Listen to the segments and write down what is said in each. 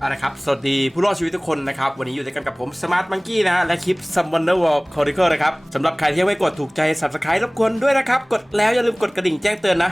เอาละครับ สวัสดีผู้รอดชีวิตทุกคนนะครับ วันนี้อยู่ด้วยกันกับผมสมาร์ทมังกี้นะ และคลิป Summoner World Chronicle นะครับสำหรับใครที่ยังไม่กดถูกใจ Subscribe รบกวนด้วยนะครับ กดแล้วอย่าลืมกดกระดิ่งแจ้งเตือนนะ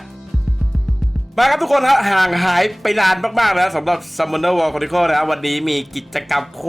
มาครับทุกคนฮะห่างหายไปนานมากๆนะสำหรับ Summoner World Chronicle นะวันนี้มีกิจกรรมโค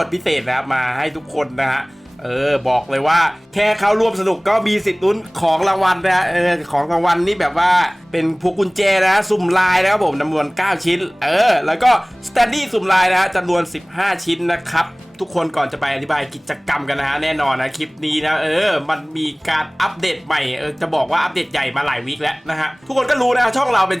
ตรพิเศษนะครับมาให้ทุกคนนะฮะ เออบอกเลยว่า แค่เข้าร่วมสนุกก็มีสิทธิ์ลุ้นของรางวัลนะฮะเออของรางวัลนี่แบบว่าเป็นพวกกุญแจนะสุ่มลายนะครับผมจำนวน 9 ชิ้น เออ แล้วก็สแตนดี้สุ่มลายนะฮะจำนวน 15 ชิ้นนะครับ ทุกคนก่อนจะไปอธิบายกิจกรรมกันนะฮะแน่นอนนะคลิปนี้นะเออ มันมีการอัปเดตใหม่เออจะบอกว่าอัปเดตใหญ่มาหลายวีคแล้วนะฮะทุกคนก็รู้นะช่องเราเป็น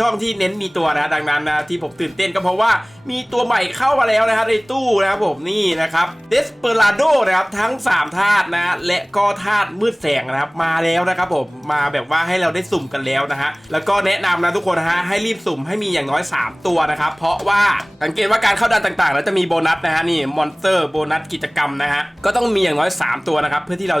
ช่องที่เน้นมีตัวนะดังนั้นนะที่ผมตื่นเต้นก็เพราะว่ามีตัวใหม่เข้ามาแล้วนะฮะในตู้นะครับผมนี่นะครับเดสเป r ราโดนะครับทั้ง 3 ธาตุนะและก็ธาตุมืดแสงนะครับมาแล้วนะครับผมมาแบบว่าให้เราได้สุ่มกันแล้วนะฮะแล้วก็แนะนำนะทุกคนนะฮะให้รีบสุ่มให้มีอย่างน้อย 3 ตัวนะครับเพราะว่าสังเกตว่าการเข้าดันต่างๆ แล้วจะมีโบนัสนะฮะนี่มอนสเตอร์โบนัสกิจกรรมนะฮะก็ต้องมีอย่างน้อย 3 ตัวนะครับเพื่อที่เรา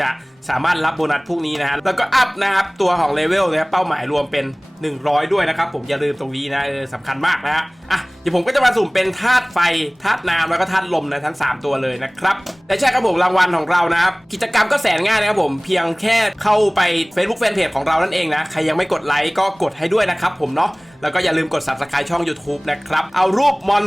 จะสามารถรับโบนัสพวกนี้นะฮะแล้วก็อัพนะครับตัวของเลเวลนะครับเป้าหมายรวมเป็น 100 ด้วยนะครับผมอย่าลืมตรงนี้นะเออสำคัญมากนะฮะอะเดี๋ยวผมก็จะมาสุ่มเป็นธาตุไฟธาตุน้ำแล้วก็ธาตุลมนะทั้ง 3 ตัวเลยนะครับแต่ใช่ครับผมรางวัลของเรานะครับกิจกรรมก็แสนง่ายนะครับผมเพียงแค่เข้าไป Facebook Fanpage ของเรานั่นเองนะใครยังไม่กดไลค์ก็กดให้ด้วยนะครับผมเนาะแล้วก็อย่าลืมกด Subscribe ช่อง YouTube นะครับ เอารูปมอน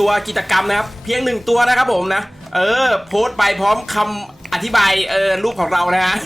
ตัวกิจกรรมนะครับ เพียงหนึ่งตัวนะครับผมนะ เออ โพสต์ไปพร้อมคำอธิบายเออรูปของเรานะฮะ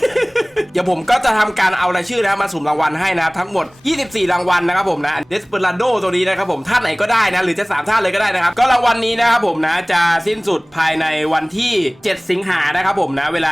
เดี๋ยวผมก็จะทำการเอารายชื่อนะมาสุ่มรางวัลให้นะครับทั้งหมด 24 รางวัลนะครับผมนะเดสเป r ราโดตัวนี้นะครับผมท่าไหนก็ได้นะ หรือจะ 3 ท่าเลยก็ได้นะครับ ก็รางวัลนี้นะครับผมนะจะสิ้นสุดภายในวันที่ 7 สิงหานะครับผมนะเวลา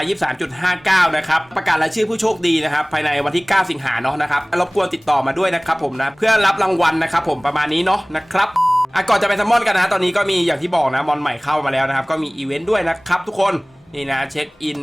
23.59 นะครับ ประกาศรายชื่อผู้โชคดีนะครับภายในวันที่ 9 สิงหาเนาะนะครับรบกวนติดต่อมาด้วยนะครับผมนะเพื่อรับรางวัลนะครับผมประมาณนี้เนาะนะครับ อะก่อนจะไปซัมมอนกันนะ ตอนนี้ก็มีอย่างที่บอกนะมอนใหม่เข้ามาแล้วนะครับ ก็มีอีเวนต์ด้วยนะครับทุกคนนี่นะเช็คอิน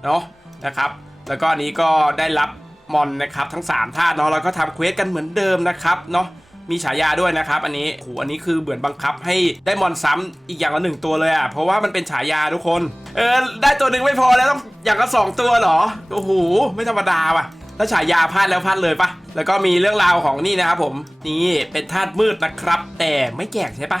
เนาะนะครับ แล้วก็อันนี้ก็ได้รับมอนนะครับทั้ง3ท่าตุเนาะแล้วก็ทำเควสกันเหมือนเดิมนะครับเนาะมีฉายาด้วยนะครับ อันนี้โหอันนี้คือเหมือนบังคับให้ได้มอนซ้ำอีกอย่างละหนึ่งตัวเลยอะเพราะว่ามันเป็นฉายาทุกคน เออได้ตัวหนึ่งไม่พอแล้วต้องอย่างละสองตัวเหรอโอ้โหไม่ธรรมดาว่ะ ถ้าฉายาพลาดแล้วพลาดเลยปะแล้วก็มีเรื่องราวของนี่นะครับผมนี่เป็นธาตุมืดนะครับ แต่ไม่แจกใช่ปะ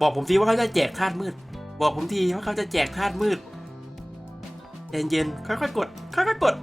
บอกผมทีว่าเขาจะแจกธาตุมืด บอกผมทีว่าเขาจะแจกธาตุมืดเย็นเย็นๆค่อยๆกดค่อยๆกด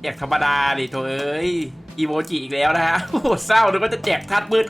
แจกธรรมดาดิโถเอ้ยอีโมจิอีกแล้วนะฮะโอ้โหเศร้าดูว่าจะแจกธาตุมืด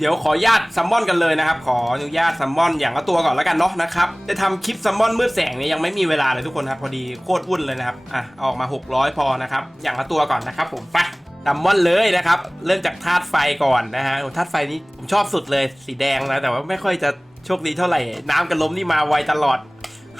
เดี๋ยวขออนุญาตซัมมอนกันเลยนะครับ ขออนุญาตซัมมอนอย่างละตัวก่อนแล้วกันเนาะนะครับจะทำคลิปซัมมอนมืดแสงเนี่ยยังไม่มีเวลาเลยทุกคนครับพอดีโคตรวุ่นเลยนะครับอะออกมา 600 พอนะครับอย่างละตัวก่อนนะครับ ผมไปซัมมอนเลยนะครับ เริ่มจากธาตุไฟก่อนนะฮะธาตุไฟนี้ผมชอบสุดเลยสีแดงนะแต่ว่าไม่ค่อยจะโชคดีเท่าไหร่ น้ำกับลมนี่มาไวตลอด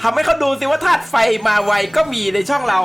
ทำให้เขาดูสิว่าธาตุไฟมาไวก็มีในช่องเรา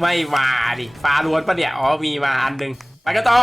ไม่มาดิฟ้าล้วนปะเนี่ยอ๋อมีมาอันหนึ่งไปกันต่อ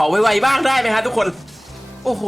ขอไวๆบ้างได้ไหมฮะทุกคน โอ้โห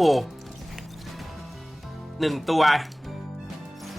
หนึ่งตัว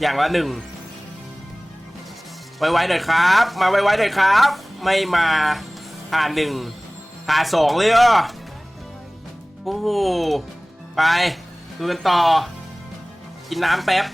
อย่างละหนึ่งไวๆหน่อยครับ มาไวๆหน่อยครับ ไม่มาผ่าหนึ่งผ่าสองเลยอะโอ้โหไปดูกันต่อ กินน้ำแป๊บ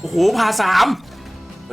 โอ้โหผ่าสาม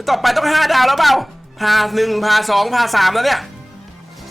ต่อไปต้องห้าดาวแล้วเปล่า ผ่าหนึ่งผ่าสองผ่าสามแล้วเนี่ย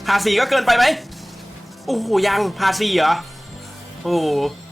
ผ่าสี่ก็เกินไปไหมโอ้โหยังผ่าสี่เหรอโอ้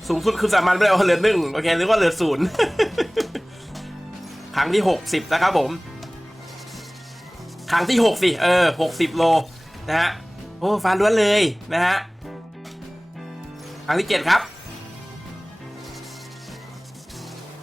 สูงสุดคือสามัญไม่ได้เอาเหลือหนึ่งโอเคนึกว่าเหลือศูนย์ครั้งที่หกสิบนะครับผมครั้งที่หกสิเออหกสิบโลนะฮะโอ้ฟ้าล้วนเลยนะฮะครั้งที่เจ็ดครับ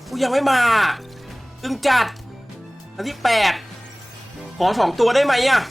อู้ยังไม่มาตึงจัดอันที่แปด ขอสองตัวได้ไหมอะ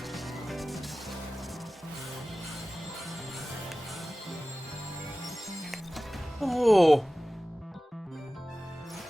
โอ้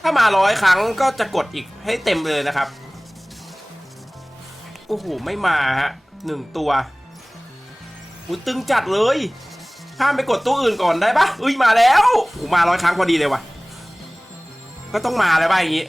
ถ้ามาร้อยครั้งก็จะกดอีกให้เต็มเลยนะครับ โอ้โห ไม่มาฮะหนึ่งตัวอุยตึงจัดเลย ข้ามไปกดตัวอื่นก่อนได้ปะอุ้ยมาแล้วโอ้มาร้อยครั้งพอดีเลยว่ะ ก็ต้องมาแล้วป่ะอย่างงี้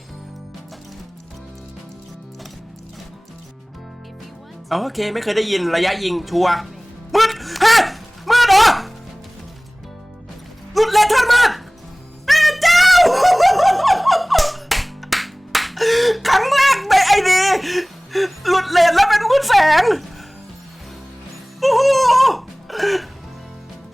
โอเคไม่เคยได้ยินระยะยิงชัวร์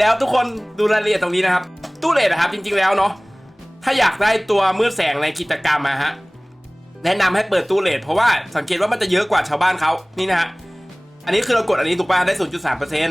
แล้วทุกคนดูรายละเอียดตรงนี้นะครับ ตู้เลทนะครับจริงๆแล้วเนาะถ้าอยากได้ตัวมืดแสงในกิจกรรมอะฮะแนะนำให้เปิดตู้เลทเพราะว่าสังเกตว่ามันจะเยอะกว่าชาวบ้านเขานี่นะฮะอันนี้คือเรากดอันนี้ถูกป่ะได้ 0.3%น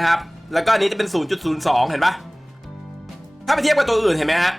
ะครับแล้วก็อันนี้จะเป็น 0.02 เห็นปะถ้าไปเทียบกับตัวอื่นเห็นไหมฮะ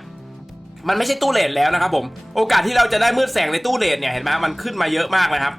มันไม่ใช่ตู้เลทแล้วนะครับผมโอกาสที่เราจะได้มืดแสงในตู้เลทเนี่ยเห็นไหมมันขึ้นมาเยอะมากนะครับ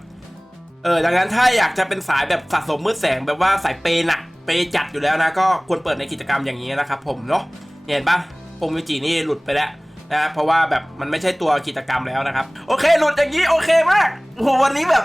เออดังนั้นถ้าอยากจะเป็นสายแบบสะสมมืดแสงแบบว่าสายเปหนัก เปจัดอยู่แล้วนะก็ควรเปิดในกิจกรรมอย่างนี้นะครับผมเนาะเห็นปะพงมิจินี่หลุดไปแล้วนะเพราะว่าแบบมันไม่ใช่ตัวกิจกรรมแล้วนะครับ โอเคหลุดอย่างนี้โอเคมากโอ้โหวันนี้แบบ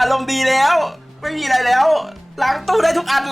อารมณ์ดีแล้ว ไม่มีอะไรแล้วล้างตู้ได้ทุกอัน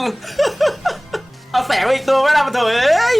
เอาแสงไปอีกตัวไม่ได้มาเถอะเอ้ย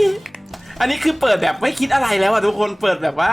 อันนี้คือเปิดแบบไม่คิดอะไรแล้วอะทุกคนเปิดแบบว่า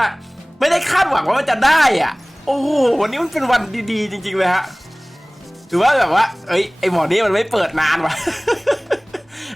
ไม่ได้คาดหวังว่ามันจะได้อะ โอ้โหวันนี้มันเป็นวันดีๆ จริงๆเลยฮะถือว่าแบบว่า เอ้ยไอหมอนี่มันไม่เปิดนานว่ะ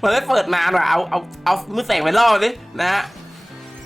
มันไม่เปิดนานว่ะเอาเอาเอามือแสงไปล่อดินะฮะ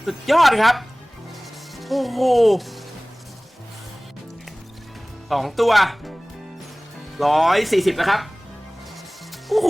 สุดยอดครับโอ้โหสองตัวร้อยสี่สิบนะครับโอ้โห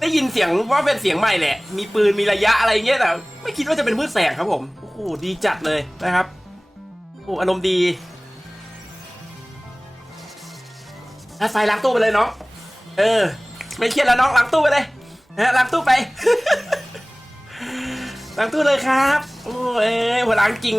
ได้ยินเสียงว่าเป็นเสียงใหม่แหละ มีปืนมีระยะอะไรเงี้ยแต่ไม่คิดว่าจะเป็นพืชแสงครับผมโอ้โหดีจัดเลยนะครับโอ้อารมณ์ดีถ้าไฟล้างตู้ไปเลยน้อง เออ ไม่เครียดแล้วน้องล้างตู้ไปเลย นะล้างตู้ไป ล้างตู้เลยครับ โอ้ยหัวล้างจริง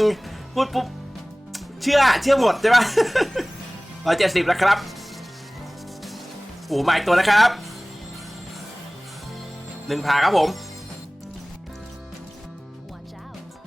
พูดปุ๊บ เชื่อ เชื่อหมดใช่ปะร้อยเจ็ดสิบแล้วครับโอ้มาอีกตัวนะครับ หนึ่งพาครับผม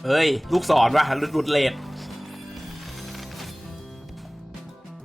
เฮ้ย ลูกศรว่ะหลุดหลุดเลด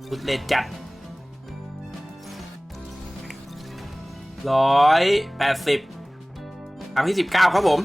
หลุดเลดจัด ร้อยแปดสิบครั้งที่สิบเก้าครับผม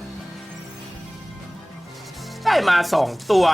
ได้มาสองตัว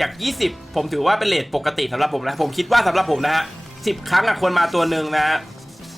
จากยี่สิบผมถือว่าเป็นเลทปกติสำหรับผมนะ ผมคิดว่าสำหรับผมนะฮะสิบครั้งอะควรมาตัวหนึ่งนะฮะ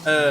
เออ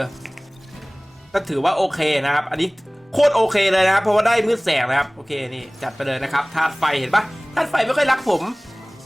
ก็ถือว่าโอเคนะครับ อันนี้โคตรโอเคเลยนะครับ เพราะว่าได้มืดแสงนะครับ โอเคนี่จัดไปเลยนะครับธาตุไฟเห็นปะธาตุไฟไม่ค่อยรักผม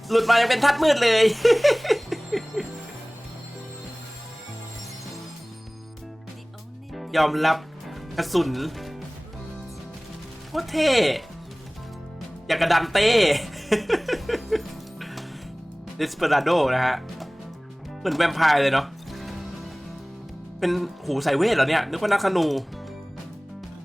หลุดมายังเป็นธาตุมืดเลย ยอมรับกระสุนโคตรเท่อยากกระดันเต้เดสเปราโดนะฮะ เหมือนแวมไพร์เลยเนาะเป็นหูใส่เวทเหรอเนี่ย นึกว่านักธนู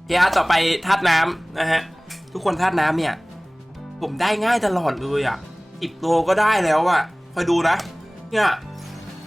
เทียต่อไปธาตุน้ำนะฮะ ทุกคนธาตุน้ำเนี่ย ผมได้ง่ายตลอดเลยอะสิบโลก็ได้แล้วอะคอยดูนะ เนี่ย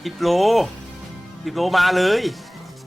สิบโลสิบโลมาเลย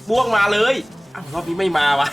ม่วงมาเลย อ้าวรอบนี้ไม่มาวะ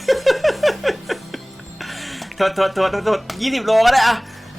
โทษโทษโทษโทษยี่สิบโลก็ได้อะ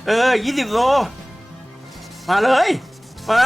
เออยี่สิบโล มาเลย มา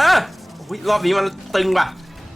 โอ้ยรอบนี้มันตึงว่ะ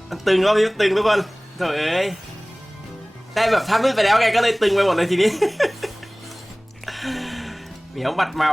มันตึงรอบนี้ตึงทุกคนโถอะเอ้ย ได้แบบทับมืดไปแล้วไงก็เลยตึงไปหมดเลยทีนี้ เหมียวหมัดเมา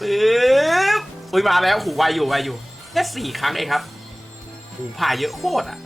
ปึ๊บอุ้ยมาแล้วหูไวอยู่ไวอยู่แค่สี่ครั้งเองครับหูผ่าเยอะโคตรอะ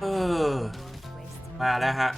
เออ มาแล้วฮะ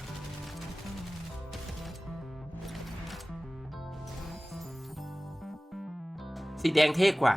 สีแดงเท่กว่า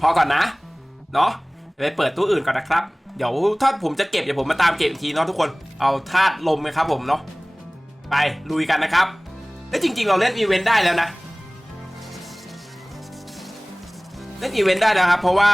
พอก่อนนะ เนาะไปเปิดตู้อื่นก่อนนะครับ เดี๋ยวถ้าผมจะเก็บ เดี๋ยวผมมาตามเก็บอีกทีเนาะทุกคน เอาธาตุลมนะครับผมเนาะ ไปลุยกันนะครับเอ้ยจริง ๆ เราเล่นอีเวนต์ได้แล้วนะ เล่นอีเวนต์ได้นะครับ เพราะว่า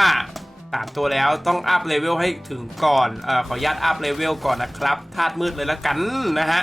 สามตัวแล้วต้องอัพเลเวลให้ถึงก่อนเออขออนุญาตอัพเลเวลก่อนนะครับธาตุมืดเลยละกันนะฮะ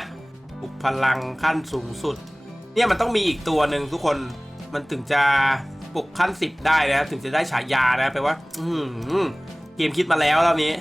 ปลุกพลังขั้นสูงสุด เนี่ยมันต้องมีอีกตัวหนึ่งทุกคนมันถึงจะปลุกขั้นสิบได้นะถึงจะได้ฉายานะแปลว่า อืเกมคิดมาแล้วรอบนี้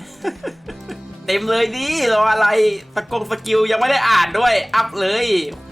เต็มเลยดิรออะไรสกงสกิลยังไม่ได้อ่านด้วย อัพเลย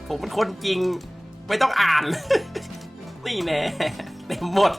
ผมเป็นคนจริง ไม่ต้องอ่าน นี่แน่เต็มหมด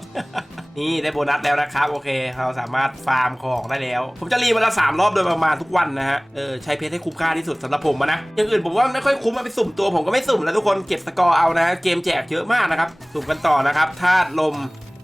นี่ได้โบนัสแล้วนะครับโอเค เราสามารถฟาร์มของได้แล้ว ผมจะรีวันละสามรอบโดยประมาณทุกวันนะฮะเออใช้เพชรให้คุ้มค่าที่สุดสำหรับผมนะอย่างอื่นผมว่าไม่ค่อยคุ้มมาไปสุ่มตัวผมก็ไม่สุ่มแล้วทุกคนเก็บสกอร์เอานะเกมแจกเยอะมากนะครับสุ่มกันต่อนะครับธาตุลม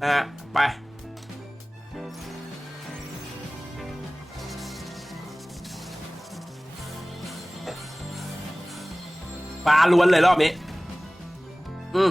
นะฮะไปปลาล้วนเลยรอบนี้ อืม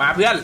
มาเพื่อน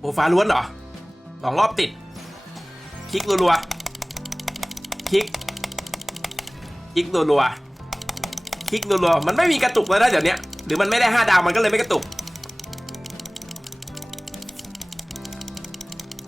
โอฟ้าล้วนเหรอสองรอบติด คลิกรัวๆ คลิก คลิกรัวๆ คลิกรัวๆ มันไม่มีกระตุกแล้วนะเดี๋ยวนี้หรือมันไม่ได้ห้าดาวมันก็เลยไม่กระตุก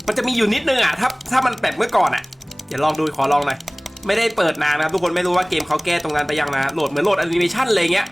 มันจะมีอยู่นิดนึงอะ ถ้าถ้ามันแปดเมื่อก่อนอะ เดี๋ยวลองดูขอลองหน่อย ไม่ได้เปิดนานนะครับทุกคนไม่รู้ว่าเกมเขาแก้ตรงนั้นไปยังนะ โหลดเหมือนโหลดแอนิเมชันเลยเงี้ย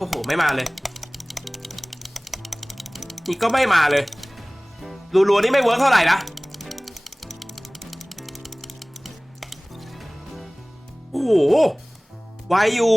โอ้โห ไม่มาเลย นี่ก็ไม่มาเลยรัวๆนี่ไม่เวิร์กเท่าไหร่นะโอ้โหไวอยู่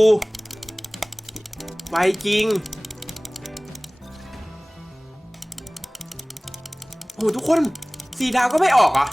ไวจริงโอ้โหทุกคนสี่ดาวก็ไม่ออกอะ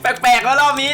แปลกๆแล้วรอบนี้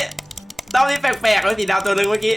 รอบนี้แปลกๆแล้วสี่ดาวตัวหนึ่งเมื่อกี้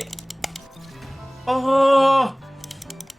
โอ้โห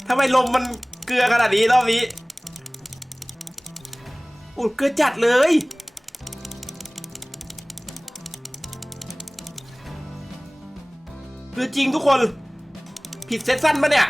ทำไมลมมันเกลือขนาดนี้รอบนี้โอ้เกลือจัดเลยเกลือจริงทุกคน ผิดเซตสั้นปะเนี่ย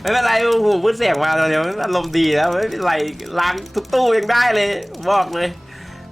ไม่เป็นไรโอ้โหพูดเสียงมาตอนเนี้ยอารมณ์ดีแล้ว ไม่เป็นไรล้างทุกตู้ยังได้เลยบอกเลย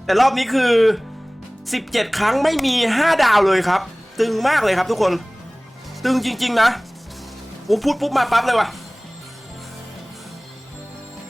แต่รอบนี้คือ 17 ครั้งไม่มี 5 ดาวเลยครับ ตึงมากเลยครับทุกคน ตึงจริง ๆ นะโอ้พูดปุ๊บมาปั๊บเลยว่ะ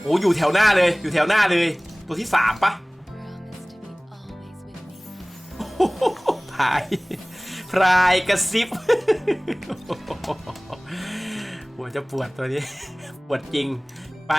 โอ้อยู่แถวหน้าเลยอยู่แถวหน้าเลย ตัวที่สามปะพายพรายกระซิบหัวจะปวดตัวนี้ ปวดจริงไป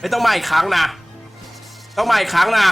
ไม่ต้องมาอีกครั้งนะ ต้องมาอีกครั้งนะ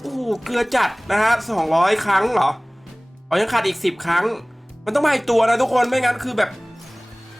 โอ้เกลือจัดนะฮะสองร้อยครั้งเหรอ เอายังขาดอีกสิบครั้ง มันต้องมาอีกตัวนะทุกคนไม่งั้นคือแบบ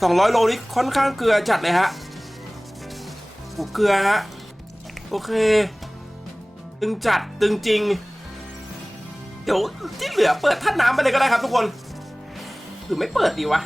สองร้อยโลนี่ค่อนข้างเกลือจัดเลยฮะโอ้เกลือฮะ โอเค ตึงจัดตึงจริง เดี๋ยวที่เหลือเปิดท่าน้ำไปเลยก็ได้ครับทุกคน หรือไม่เปิดดีวะ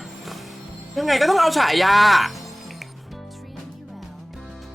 ยังไงก็ต้องเอาฉายา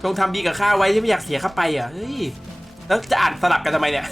จงทำดีกับข้าไว้ที่ไม่อยากเสียข้าไปอะเฮ้ยแล้วจะอ่านสลับกันทำไมเนี่ย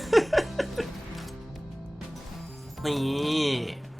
นี่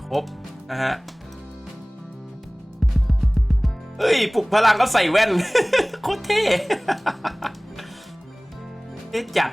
ครบนะฮะเฮ้ยปลุกพลังก็ใส่แว่น โคตรเท่เท่จัด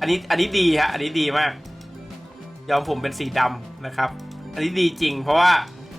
อันนี้อันนี้ดีฮะอันนี้ดีมาก ยอมผมเป็นสีดำนะครับ อันนี้ดีจริง เพราะว่า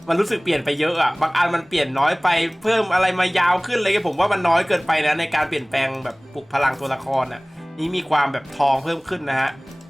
มันรู้สึกเปลี่ยนไปเยอะอะบางอันมันเปลี่ยนน้อยไปเพิ่มอะไรมายาวขึ้นเงี้ยผมว่ามันน้อยเกินไปนะในการเปลี่ยนแปลงแบบปลุกพลังตัวละครอะนี่มีความแบบทองเพิ่มขึ้นนะฮะ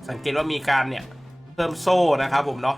สังเกตว่ามีการเนี่ย พิ่มโซ่นะครับผมเนาะ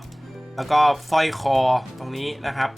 แล้วก็สร้อยคอตรงนี้นะครับ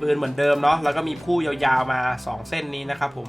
ปืนเหมือนเดิมเนาะแล้วก็มีผู้ยาวๆมาสองเส้นนี้นะครับผม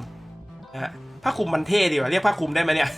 นะฮะผ้าคลุมมันเท่ดีว่ะเรียกผ้าคลุมได้ไหมเนี่ย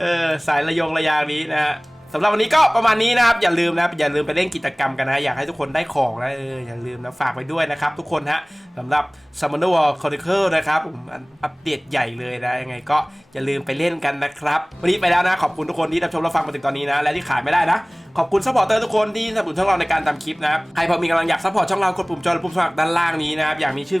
เออสายระยงระยางนี้นะฮะ สำหรับวันนี้ก็ประมาณนี้นะครับ อย่าลืมนะอย่าลืมไปเล่นกิจกรรมกันนะ อยากให้ทุกคนได้ของนะเอออย่าลืมนะฝากไปด้วยนะครับ ทุกคนฮะสำหรับ Summoner War Chronicle นะครับผมอัปเดตใหญ่เลยนะยังไงก็อย่าลืมไปเล่นกันนะครับ วันนี้ไปแล้วนะ ขอบคุณทุกคนที่รับชมรับฟังมาถึงตอนนี้นะ และที่ขายไม่ได้นะ ขอบคุณซัพพอร์เตอร์ทุกคนที่สนับสนุนช่องเราในการทำคลิปนะครับใครพอมีกำลังอยากซัพพอร์ตช่องเรากดปุ่มจอยหรือปุ่มสมัครด้านล่างนี้นะครับอยากมีชื่อ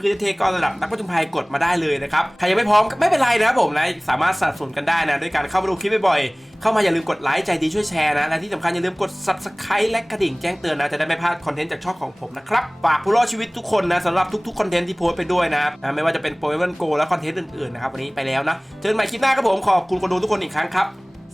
ขึ้นเท่ก็ระดับนักประจนภัยกดมาได้เลยนะครับใครยังไม่พร้อมก็ไม่เป็นไรนะครับผมนะสามารถสนับสนุนกันได้นะด้วยการเข้ามาดูคลิปบ่อยๆ เข้ามาอย่าลืมกดไลค์ใจดีช่วยแชร์นะ และที่สำคัญอย่าลืมกด subscribe และกระดิ่งแจ้งเตือนนะ จะได้ไม่พลาดคอนเทนต์จากช่องของผมนะครับฝากผู้รอดชีวิตทุกคนนะสำหรับทุกๆคอนเทนต์ที่โพสไปด้วยนะนะไม่ว่าจะเป็นโปรเวอร์โกและคอนเทนต์อื่นๆนะครับวันนี้ไปแล้วนะเจอกันใหม่คลิปหน้าครับผมขอบคุณคนดูทุกคนอีกครั้งครับ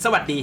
สวัสดี